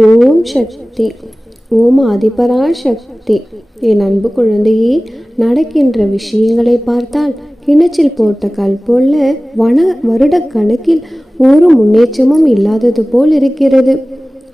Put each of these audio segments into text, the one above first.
ஓம் சக்தி. ஓம் ஆதிபரா சக்தி என் அன்பு குழந்தையே நடக்கின்ற விஷயங்களை பார்த்தால் கிணற்றில் போட்ட கல் போல வன வருட கணக்கில் ஒரு முன்னேற்றமும் இல்லாதது போல் இருக்கிறது.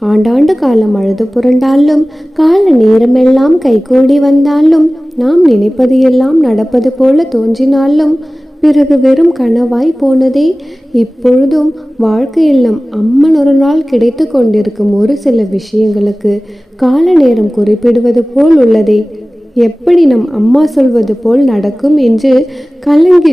ஆண்டாண்டு காலம் அழுது புரண்டாலும் கால நேரமெல்லாம் கைகூடி வந்தாலும் நாம் நினைப்பது எல்லாம் நடப்பது போல தோன்றினாலும் பிறகு வெறும் கனவாய் போனதே. இப்பொழுதும் வாழ்க்கையில் நம் அம்மன் ஒரு நாள் கிடைத்து கொண்டிருக்கும் ஒரு சில விஷயங்களுக்கு கால நேரம் குறிப்பிடுவது போல் உள்ளதே. எப்படி நம் அம்மா சொல்வது போல் நடக்கும் என்று கலங்கி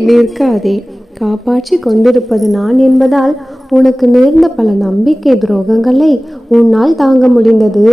நிற்காதே. காப்பாற்றி கொண்டிருப்பது நான் என்பதால் உனக்கு நேர்ந்த பல நம்பிக்கை துரோகங்களை உன்னால் தாங்க முடிந்தது.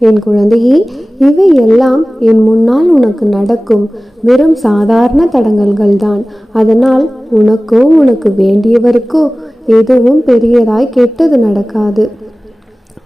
என் குழந்தையே இவை எல்லாம் என் முன்னால் உனக்கு நடக்கும் வெறும் சாதாரண தடங்கல்கள் தான் அதனால் உனக்கோ உனக்கு வேண்டியவருக்கோ எதுவும் பெரியதாய் கெட்டது நடக்காது.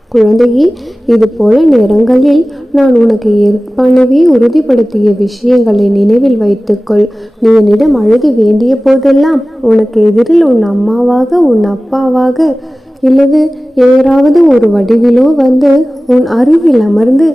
குழந்தையே இது போல நேரங்களில் நான் உனக்கு ஏற்கனவே உறுதிப்படுத்திய விஷயங்களை நினைவில் வைத்துக்கொள். நீ என்னிடம் அழுது வேண்டிய போதெல்லாம் உனக்கு எதிரில் உன் அம்மாவாக உன் அப்பாவாக இல்லது ஏதாவது ஒரு வடிவிலோ வந்து உன் அருகில் அமர்ந்து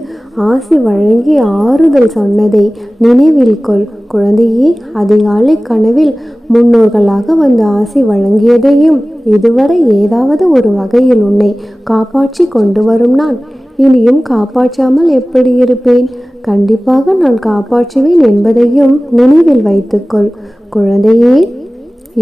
ஆசி வழங்கி ஆறுதல் சொன்னதை நினைவில் கொள். குழந்தையே அதிகாலை கனவில் முன்னோர்களாக வந்து ஆசி வழங்கியதையும் இதுவரை ஏதாவது ஒரு வகையில் உன்னை காப்பாற்றி கொண்டு வரும் நான். இனியும் காப்பாற்றாமல் எப்படி இருப்பேன்? கண்டிப்பாக நான் காப்பாற்றுவேன் என்பதையும் நினைவில் வைத்துக்கொள். குழந்தையே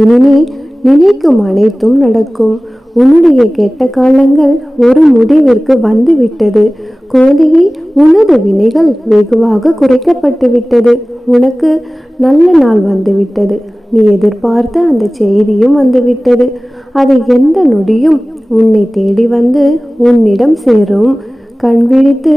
இனி நினைக்கும் அனைத்தும் நடக்கும். உன்னுடைய கெட்ட காலங்கள் ஒரு முடிவிற்கு வந்து விட்டது குழந்தையே உனது வினைகள் வெகுவாக குறைக்கப்பட்டு விட்டது உனக்கு நல்ல நாள் வந்து விட்டது நீ எதிர்பார்த்த அந்த செய்தியும் வந்துவிட்டது. அது எந்த நொடியும் உன்னை தேடி வந்து உன்னிடம் சேரும். கண் விழித்து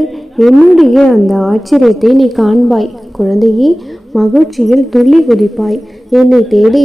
என்னுடைய அந்த ஆச்சரியத்தை நீ காண்பாய். குழந்தையே மகிழ்ச்சியில் துள்ளி குதிப்பாய். என்னை தேடி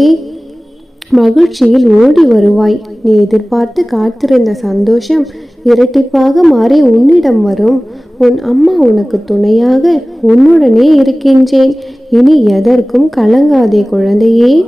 மகிழ்ச்சியில் ஓடி வருவாய். நீ எதிர்பார்த்து காத்திருந்த சந்தோஷம் இரட்டிப்பாக மாறி உன்னிடம் வரும். உன் அம்மா உனக்கு துணையாக உன்னுடனே இருக்கின்றேன். இனி எதற்கும் கலங்காதே குழந்தையே.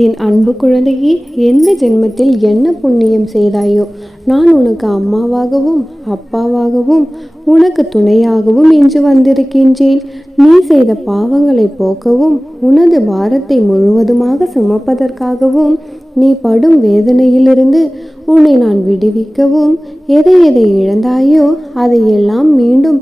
என் அன்பு குழந்தையே எந்த ஜென்மத்தில் என்ன புண்ணியம் செய்தாயோ நான் உனக்கு அம்மாவாகவும் அப்பாவாகவும் உனக்கு துணையாகவும் இன்று வந்திருக்கின்றேன். நீ செய்த பாவங்களை போக்கவும் உனது பாரத்தை முழுவதுமாக சுமப்பதற்காகவும் நீ படும் வேதனையிலிருந்து உன்னை நான் விடுவிக்கவும் எதை எதை இழந்தாயோ அதையெல்லாம் மீண்டும்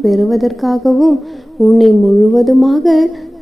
பெறுவதற்காகவும் உன்னை முழுவதுமாக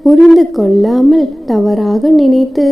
புரிந்து கொள்ளாமல் தவறாக நினைத்து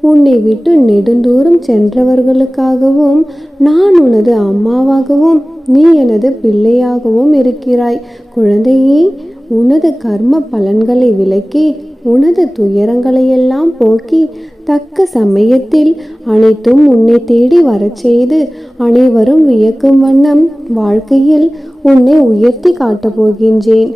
உன்னை விட்டு நெடுந்தூரம் சென்றவர்களுக்காகவும் நான் உனது அம்மாவாகவும் நீ எனது பிள்ளையாகவும் இருக்கிறாய். குழந்தையே உனது கர்ம பலன்களை விலக்கி உனது துயரங்களையெல்லாம் போக்கி தக்க சமயத்தில் அனைத்தும் உன்னை தேடி வரச் செய்து அனைவரும் வியக்கும் வண்ணம் வாழ்க்கையில் உன்னை உயர்த்தி காட்டப் போகின்றேன்.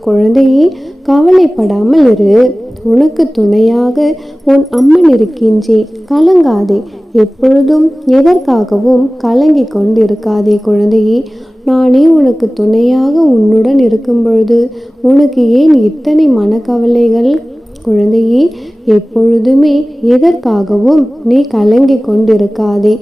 குழந்தையே கவலைப்படாமல் இரு. உனக்கு துணையாக உன் அம்மன் இருக்கின்றேன் கலங்காதே. எப்பொழுதும் எதற்காகவும் கலங்கி கொண்டிருக்காதே குழந்தையே. நானே உனக்கு துணையாக உன்னுடன் இருக்கும் பொழுது உனக்கு ஏன் இத்தனை மனக்கவலைகள்? குழந்தையே எப்பொழுதுமே எதற்காகவும் நீ கலங்கி கொண்டிருக்காதே.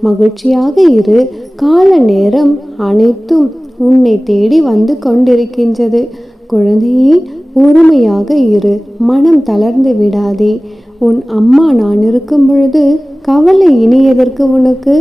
மகிழ்ச்சியாக இரு. கால நேரம் அனைத்தும் உன்னை தேடி வந்து கொண்டிருக்கின்றது. குழந்தையே பொறுமையாக இரு. மனம் தளர்ந்து விடாதே. உன் அம்மா நான் இருக்கும் பொழுது கவலை இனியதற்கு உனக்கு.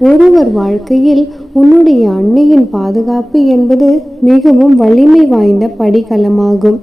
ஒருவர் வாழ்க்கையில் உன்னுடைய அன்னையின் பாதுகாப்பு என்பது மிகவும் வலிமை வாய்ந்த படிக்கலமாகும்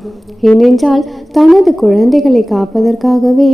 ஏனென்றால் தனது குழந்தைகளை காப்பதற்காகவே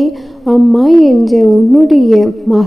அம்மா என்ற உன்னுடைய ம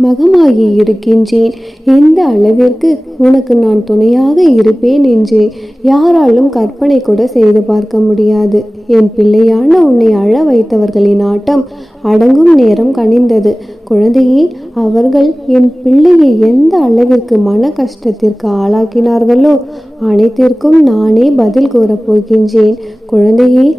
மகமாகி இருக்கின்றேன். எந்த அளவிற்கு உனக்கு நான் துணையாக இருப்பேன் என்று யாராலும் கற்பனை கூட செய்து பார்க்க முடியாது. என் பிள்ளையான உன்னை அழ வைத்தவர்களின் ஆட்டம் அடங்கும் நேரம் கனிந்தது. குழந்தையே அவர்கள் என் பிள்ளையை எந்த அளவிற்கு மன கஷ்டத்திற்கு ஆளாக்கினார்களோ அனைத்திற்கும் நானே பதில் கூறப் போகின்றேன். குழந்தையே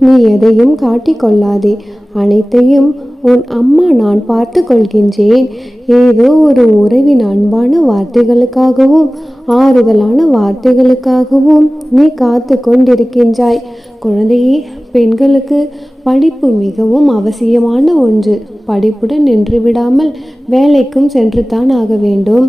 நீ எதையும் காட்டிக்கொள்ளாதே. அனைத்தையும் உன் அம்மா நான் பார்த்து கொள்கின்றேன் ஏதோ ஒரு உறவின் அன்பான வார்த்தைகளுக்காகவும் ஆறுதலான வார்த்தைகளுக்காகவும் நீ காத்து கொண்டிருக்கின்றாய். குழந்தையே பெண்களுக்கு படிப்பு மிகவும் அவசியமான ஒன்று. படிப்புடன் நின்று விடாமல் வேலைக்கும் சென்றுதான் ஆக வேண்டும்.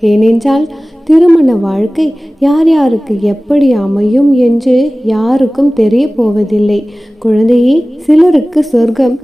ஏனென்றால் திருமண வாழ்க்கை யார் யாருக்கு எப்படி அமையும் என்று யாருக்கும் தெரிய போவதில்லை குழந்தையே சிலருக்கு சொர்க்கம்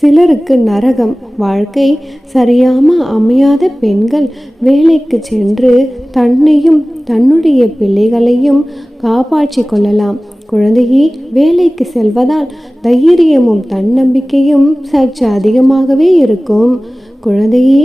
சிலருக்கு நரகம். வாழ்க்கை சரியாம அமையாத பெண்கள் வேலைக்கு சென்று தன்னையும் தன்னுடைய பிள்ளைகளையும் காப்பாற்றி கொள்ளலாம். குழந்தையே வேலைக்கு செல்வதால் தைரியமும் தன்னம்பிக்கையும் சற்று அதிகமாகவே இருக்கும். குழந்தையே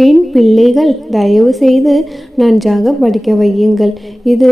பெண் பிள்ளைகள் தயவு செய்து நன்றாக படிக்க வையுங்கள். இது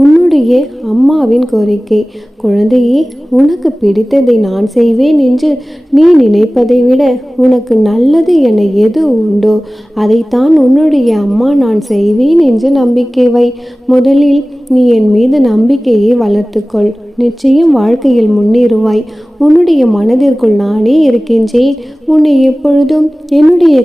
உன்னுடைய அம்மாவின் கோரிக்கை. குழந்தையே உனக்கு பிடித்ததை நான் செய்வேன் என்று நீ நினைப்பதை விட உனக்கு நல்லது என எது உண்டோ அதைத்தான் உன்னுடைய அம்மா நான் செய்வேன் என்று நம்பிக்கை வை. முதலில் நீ என் மீது நம்பிக்கையை வளர்த்துக்கொள். நிச்சயம் வாழ்க்கையில் முன்னேறுவாய். உன்னுடைய மனதிற்குள் நானே இருக்கின்றேன். உன்னை எப்பொழுதும் என்னுடைய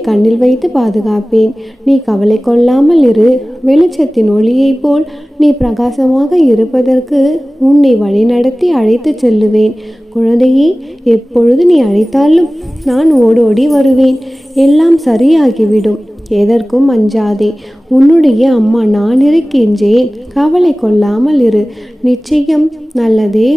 கண்ணில் வைத்து பாதுகாப்பேன். நீ கவலை கொள்ளாமல் இரு. வெளிச்சத்தின் ஒளியைப் போல் நீ பிரகாசமாக இருப்பதற்கு உன்னை வழிநடத்தி அழைத்துச் செல்லுவேன். குழந்தையே எப்பொழுது நீ அழைத்தாலும் நான் ஓடோடி வருவேன். எல்லாம் சரியாகிவிடும். எதற்கும் அஞ்சாதே. உன்னுடைய அம்மா நான் இருக்கின்றேன். கவலை கொள்ளாமல் இரு. நிச்சயம் நல்லதே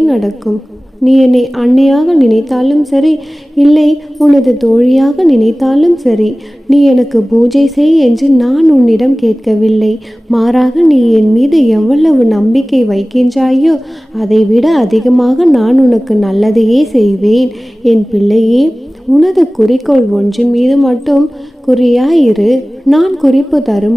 நடக்கும். நீ என்னை அன்னையாக நினைத்தாலும் சரி இல்லை உனது தோழியாக நினைத்தாலும் சரி நீ எனக்கு பூஜை செய் என்று நான் உன்னிடம் கேட்கவில்லை. மாறாக நீ என் மீது எவ்வளவு நம்பிக்கை வைக்கின்றாயோ அதைவிட அதிகமாக நான் உனக்கு நல்லதையே செய்வேன். என் பிள்ளையே உனது குறிக்கோள் ஒன்றின் மீது மட்டும் குறியாயிரு. நான் குறிப்பு தரும்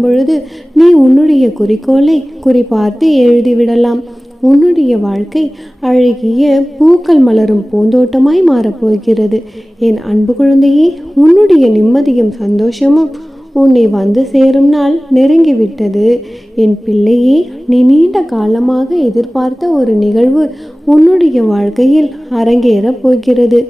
பொழுது நீ உன்னுடைய குறிக்கோளை குறிப்பார்த்து எழுதிவிடலாம். உன்னுடைய வாழ்க்கை அழகிய பூக்கள் மலரும் பூந்தோட்டமாய் மாறப்போகிறது. என் அன்பு குழந்தையே உன்னுடைய நிம்மதியும் சந்தோஷமும் உன்னை வந்து சேரும் நாள் நெருங்கிவிட்டது. என் பிள்ளையே நீ நீண்ட காலமாக எதிர்பார்த்த ஒரு நிகழ்வு உன்னுடைய வாழ்க்கையில் அரங்கேறப் போகிறது.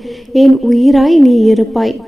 என் உயிராய் நீ இருப்பாய்.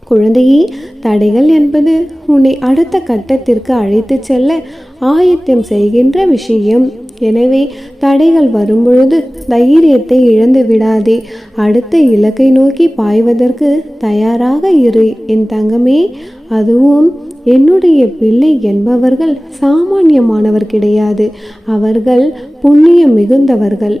குழந்தையே தடைகள் என்பது உன்னை அடுத்த கட்டத்திற்கு அழைத்து செல்ல ஆயத்தம் செய்கின்ற விஷயம். எனவே தடைகள் வரும்பொழுது தைரியத்தை இழந்து விடாதே. அடுத்த இலக்கை நோக்கி பாய்வதற்கு தயாராக இரு என் தங்கமே. அதுவும் என்னுடைய பிள்ளை என்பவர்கள் சாமானியமானவர் கிடையாது. அவர்கள் புண்ணியம் மிகுந்தவர்கள்.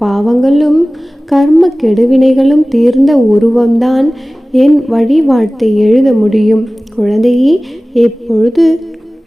பாவங்களும் கர்ம கெடுவினைகளும் தீர்ந்த உருவம்தான் என் வழிபாட்டை எழுத முடியும். குழந்தையே எப்பொழுது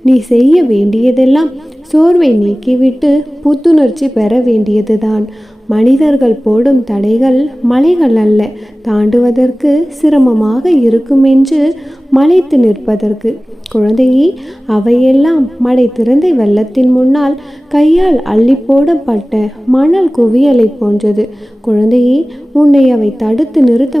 நீ செய்ய வேண்டியதெல்லாம் சோர்வை நீக்கிவிட்டு புத்துணர்ச்சி பெற வேண்டியதுதான். மனிதர்கள் போடும் தடைகள் மலைகள் அல்ல. தாண்டுவதற்கு சிரமமாக இருக்கும் என்று மலைத்து நிற்பதற்கு. குழந்தையை அவையெல்லாம் மடை திறந்த வெள்ளத்தின் முன்னால் கையால் அள்ளி போடப்பட்ட மணல் குவியலை போன்றது. குழந்தையை உன்னை அவை தடுத்து நிறுத்த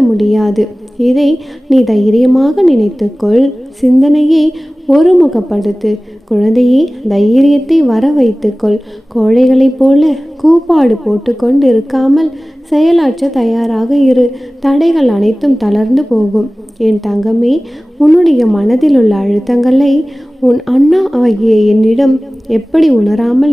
முடியாது. இதை நீ தைரியமாக நினைத்துக்கொள். சிந்தனையை ஒருமுகப்படுத்து. குழந்தையே தைரியத்தை வர வைத்துக்கொள் கோழைகளைப் போல கூப்பாடு போட்டுக்கொண்டு இருக்காமல் செயலாற்ற தயாராக இரு. தடைகள் அனைத்தும் தளர்ந்து போகும். என் தங்கமே உன்னுடைய மனதில் உள்ள அழுத்தங்களை உன் அண்ணா ஆகிய என்னிடம் எப்படி உணராமல்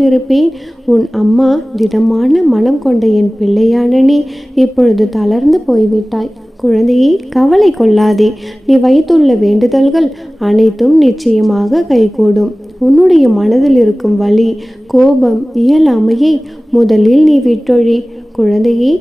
இருப்பேன்? உன் அம்மா திடமான மனம் கொண்ட என் பிள்ளையான நீ இப்பொழுது தளர்ந்து போய்விட்டாய். குழந்தையே கவலை கொள்ளாதே. நீ வைத்துள்ள வேண்டுதல்கள் அனைத்தும் நிச்சயமாக கைகூடும். உன்னுடைய மனதில் இருக்கும் வலி கோபம் இயலாமையை முதலில் நீ விட்டொழி. குழந்தையே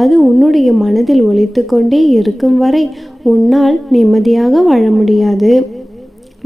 அது உன்னுடைய மனதில் ஒழித்து கொண்டே இருக்கும் வரை உன்னால் நிம்மதியாக வாழ முடியாது.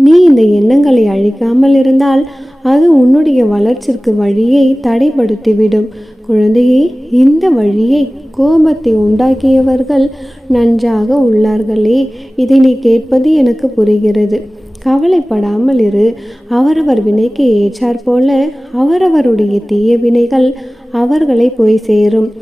நீ இந்த எண்ணங்களை அழிக்காமல் இருந்தால் அது உன்னுடைய வளர்ச்சிக்கு வழியை தடைப்படுத்திவிடும். குழந்தையே இந்த வழியை கோபத்தை உண்டாக்கியவர்கள் நன்றாக உள்ளார்களே. இதை நீ கேட்பது எனக்கு புரிகிறது. கவலைப்படாமல் இரு. அவரவர் வினைக்கு ஏற்றாற்போல அவரவருடைய தீய வினைகள் அவர்களை போய் சேரும்.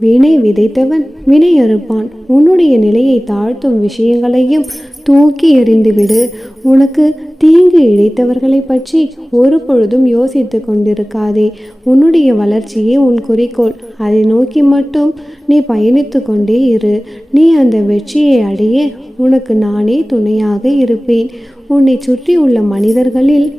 வினை விதைத்தவன் வினை அறுப்பான் உன்னுடைய நிலையை தாழ்த்தும் விஷயங்களையும் தூக்கி எறிந்துவிடு உனக்கு தீங்கு இழைத்தவர்களை பற்றி ஒரு பொழுதும் யோசித்து கொண்டிருக்காதே. உன்னுடைய வளர்ச்சியே உன் குறிக்கோள். அதை நோக்கி மட்டும் நீ பயணித்து கொண்டே இரு. நீ அந்த வெற்றியை அடைய உனக்கு நானே துணையாக இருப்பேன். உன்னை சுற்றி உள்ள மனிதர்களில்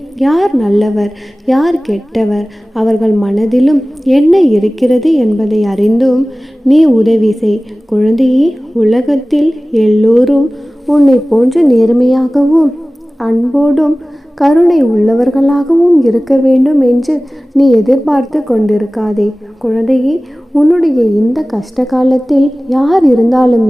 யார் நல்லவர் யார் கெட்டவர்? அவர்கள் மனதிலும் என்ன இருக்கிறது என்பதை அறிந்தும் நீ உதவி செய். குழந்தையே உலகத்தில் எல்லோரும் உன்னை போன்று நேர்மையாகவும் அன்போடும் கருணை உள்ளவர்களாகவும் இருக்க வேண்டும் என்று நீ எதிர்பார்த்து கொண்டிருக்காதே. குழந்தையே உன்னுடைய இந்த கஷ்ட காலத்தில் யார் இருந்தாலும்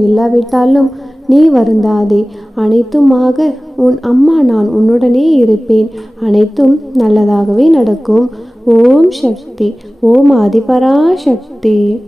இல்லாவிட்டாலும் நீ வருந்தாதே. அனைத்துமாக உன் அம்மா நான் உன்னுடனே இருப்பேன். அனைத்தும் நல்லதாகவே நடக்கும். ஓம் சக்தி. ஓம் ஆதிபரா சக்தி